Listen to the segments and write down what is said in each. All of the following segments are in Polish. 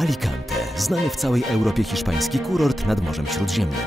Alicante, znany w całej Europie hiszpański kurort nad Morzem Śródziemnym.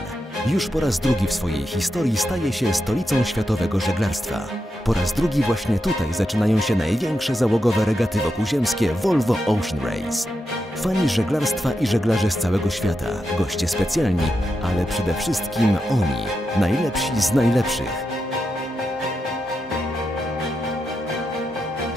Już po raz drugi w swojej historii staje się stolicą światowego żeglarstwa. Po raz drugi właśnie tutaj zaczynają się największe załogowe regaty wokółziemskie Volvo Ocean Race. Fani żeglarstwa i żeglarze z całego świata, goście specjalni, ale przede wszystkim oni, najlepsi z najlepszych.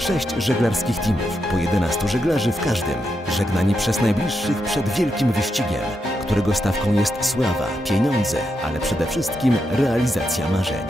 Sześć żeglarskich teamów, po 11 żeglarzy w każdym, żegnani przez najbliższych przed wielkim wyścigiem, którego stawką jest sława, pieniądze, ale przede wszystkim realizacja marzeń.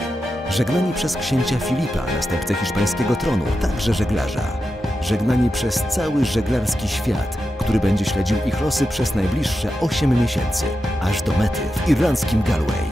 Żegnani przez księcia Filipa, następcę hiszpańskiego tronu, także żeglarza. Żegnani przez cały żeglarski świat, który będzie śledził ich losy przez najbliższe 8 miesięcy, aż do mety w irlandzkim Galway.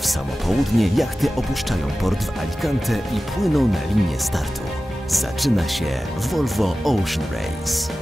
W samo południe jachty opuszczają port w Alicante i płyną na linię startu. Zaczyna się Volvo Ocean Race.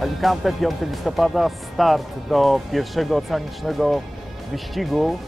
Alicante 5 listopada, start do pierwszego oceanicznego wyścigu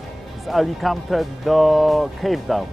z Alicante do Cape Town.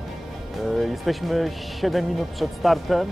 Y, Jesteśmy 7 minut przed startem.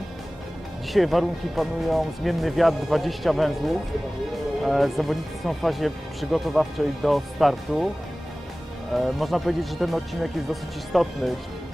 Dzisiaj warunki panują zmienny wiatr 20 węzłów. E, Zawodnicy są w fazie przygotowawczej do startu. E, Można powiedzieć, że ten odcinek jest dosyć istotny.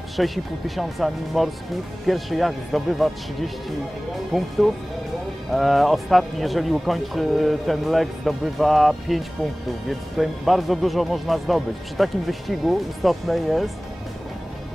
6,5 tysiąca mil morskich. Pierwszy jacht zdobywa 30 punktów. E, Ostatni, jeżeli ukończy ten lek, zdobywa 5 punktów, więc tutaj bardzo dużo można zdobyć. Przy takim wyścigu istotne jest,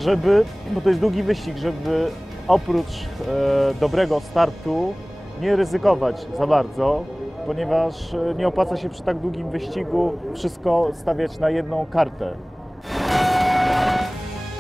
żeby, bo to jest długi wyścig, żeby oprócz e, dobrego startu nie ryzykować za bardzo, ponieważ e, nie opłaca się przy tak długim wyścigu wszystko stawiać na jedną kartę.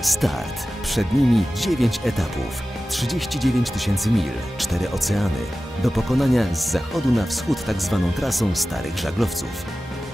Start. Przed nimi 9 etapów, 39 tysięcy mil, 4 oceany, do pokonania z zachodu na wschód tak zwaną trasą starych żaglowców.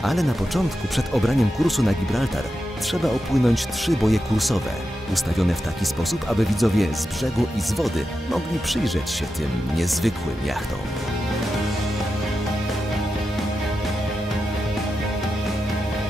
Ale na początku, przed obraniem kursu na Gibraltar, trzeba opłynąć trzy boje kursowe, ustawione w taki sposób, aby widzowie z brzegu i z wody mogli przyjrzeć się tym niezwykłym jachtom.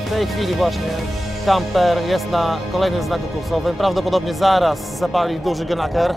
W tej chwili właśnie kamper jest na kolejnym znaku kursowym. Prawdopodobnie zaraz zapali duży genaker.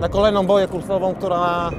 Na kolejną boję kursową, która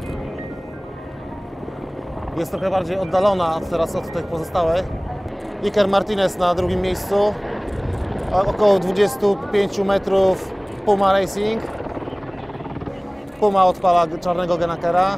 jest trochę bardziej oddalona od teraz od tych pozostałych. Iker Martinez na drugim miejscu. Około 25 metrów Puma Racing. Puma odpala czarnego genakera.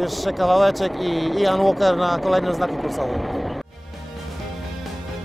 Jeszcze kawałeczek i Ian Walker na kolejnym znaku kursowym.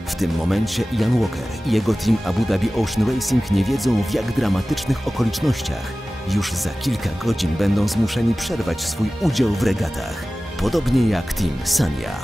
W tym momencie Ian Walker i jego team Abu Dhabi Ocean Racing nie wiedzą w jak dramatycznych okolicznościach już za kilka godzin będą zmuszeni przerwać swój udział w regatach. Podobnie jak team Sania.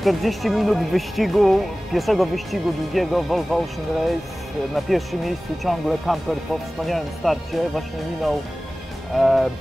40 minut wyścigu, pierwszego wyścigu długiego Volvo Ocean Race. Na pierwszym miejscu ciągle kamper po wspaniałym starcie. Właśnie minął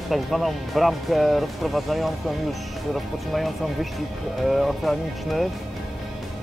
tak zwaną bramkę rozprowadzającą już rozpoczynającą wyścig e, oceaniczny.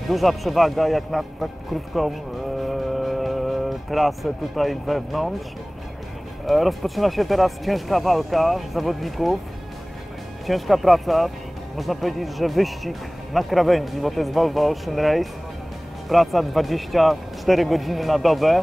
Duża przewaga jak na tak krótką e, trasę tutaj wewnątrz. E, rozpoczyna się teraz ciężka walka zawodników ciężka praca. Można powiedzieć, że wyścig na krawędzi, bo to jest Volvo Ocean Race. Praca 24 godziny na dobę.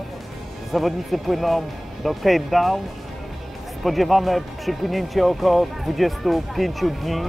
Zawodnicy płyną do Cape Town. Spodziewane przypłynięcie około 25 dni.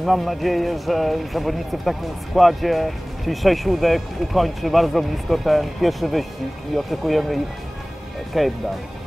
I mam nadzieję, że zawodnicy w takim składzie, czyli 6 łódek, ukończy bardzo blisko ten pierwszy wyścig i oczekujemy ich Cape Town.